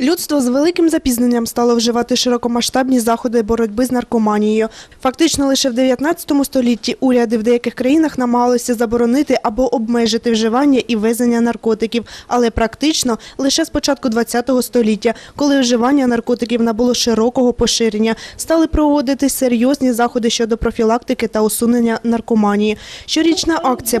Людство з великим запізненням стало вживати широкомасштабні заходи боротьби з наркоманією. Фактично, лише в 19 столітті уряди в деяких країнах намагалися заборонити або обмежити вживання і везення наркотиків, але практично лише з початку 20 століття, коли вживання наркотиків набуло широкого поширення, стали проводити серйозні заходи щодо профілактики та усунення наркоманії. Щорічна акція,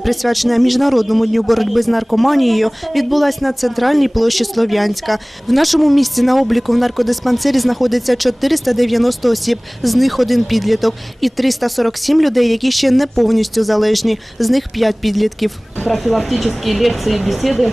присвячена Міжнародному дню боротьби з наркоманією, відбулась на центральній площі Слов'янська. В нашому місті на обліку в наркодиспансері знаходиться 490 осіб, з них один підліток, і 347 людей, які ще не повністю залежні, з них 5 підлітків. профилактические лекции и беседы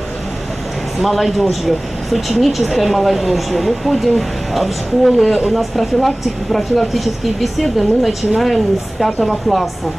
с молодежью, с ученической молодежью. Выходим а, в школы, у нас профилактик, профилактические беседы мы начинаем с пятого класса.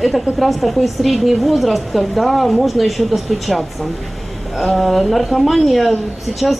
Это как раз такой средний возраст, когда можно еще достучаться. Наркомания сейчас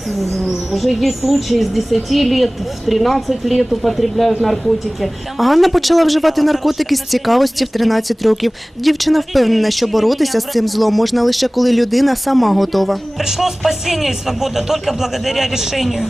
уже есть случаи с 10 лет, в 13 лет употребляют наркотики. Ганна почала вживати наркотики з цікавості в 13 років. Дівчина впевнена, що боротися з цим злом можна лише коли людина сама готова. Пришло спасение и свобода только благодаря решению.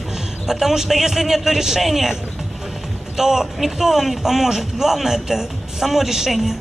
Потому что если нет решения, то никто вам не поможет. Главное это само решение.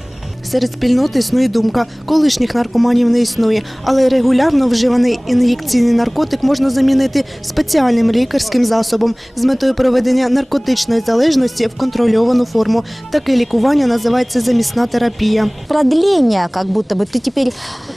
Серед спільноти існує думка, колишніх наркоманів не існує, але регулярно вживаний ін'єкційний наркотик можна замінити спеціальним лікарським засобом з метою проведення наркотичної залежності в контрольовану форму. Таке лікування називається замісна терапія. продление, як будто би ти теперь а,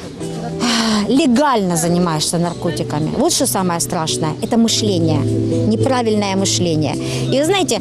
легально занимаешься наркотиками. Вот что самое страшное. Это мышление, неправильное мышление. И вы знаете,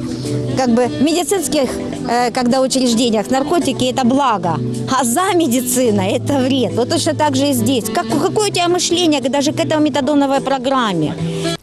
как бы в медицинских, э, когда учреждениях наркотики это благо, а за медициной это вред. Вот точно так же и здесь. Как, какое у тебя мышление даже к этой метадоновой программе?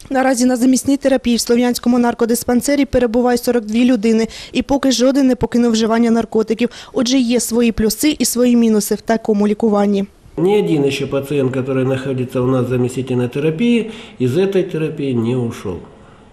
Наразі на замісній терапії в Слов'янському наркодиспансері перебуває 42 людини, і поки жоден не покинув вживання наркотиків. Отже, є свої плюси і свої мінуси в такому лікуванні. Ни один еще пациент, который находится у нас в заместительной терапии, из этой терапии не ушел.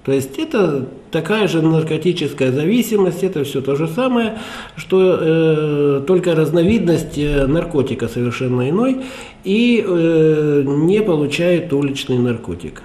То есть это такая же наркотическая зависимость, это все то же самое, что э, только разновидность э, наркотика совершенно иной и э, не получает уличный наркотик.